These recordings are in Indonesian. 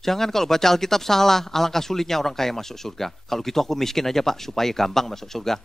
Jangan kalau baca Alkitab salah, alangkah sulitnya orang kaya masuk surga. Kalau gitu aku miskin aja pak, supaya gampang masuk surga.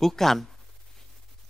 Bukan.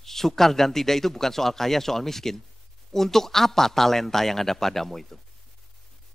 Sukar dan tidak itu bukan soal kaya, soal miskin. Untuk apa talenta yang ada padamu itu?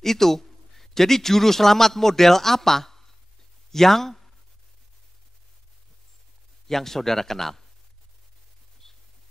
Itu. Jadi juru selamat model apa yang yang saudara kenal?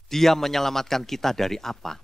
Dia menyelamatkan kita dari apa?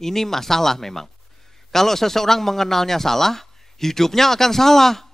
Ini masalah memang. Kalau seseorang mengenalnya salah, hidupnya akan salah.